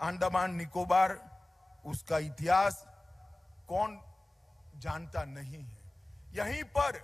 अंडमान निकोबार, उसका इतिहास कौन जानता नहीं है। यहीं पर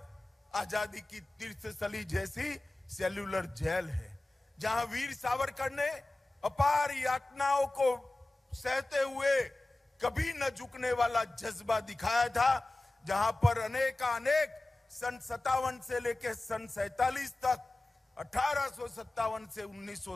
आज़ादी की तीर्थस्थली जैसी सेल्यूलर जेल है, जहाँ वीर सावरकर ने अपार यातनाओं को सहते हुए कभी न झुकने वाला जज्बा दिखाया था, जहाँ पर अनेक अनेक सन सत्तावन से लेकर सन सैतालीस तक, अठारह से उन्नीस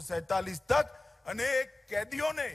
तक अनेक कैदियों ने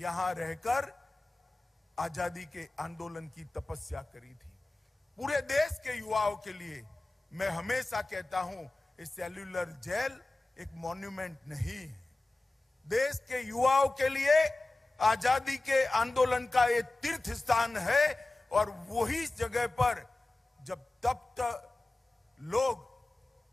यहाँ रहकर आज़ादी के आंदोलन की तपस्या करी थी। पूरे देश के युवाओं के लिए मैं हमेशा कहता हूँ इस सेल्यूलर जेल एक मॉन्यूमेंट नहीं है। देश के युवाओं के लिए आज़ादी के आंदोलन का एक तीर्थ स्थान है और वही जगह पर जब तब तक लोग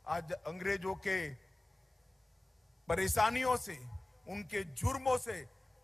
आज अंग्रेज़ों के परेशानियों से, उनके जुर्मों से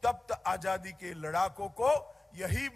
तब तक आज़ादी के लड़ाकों को यही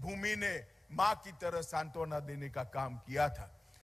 भूमि ने माँ की तरह सांत्वना देने का काम किया था।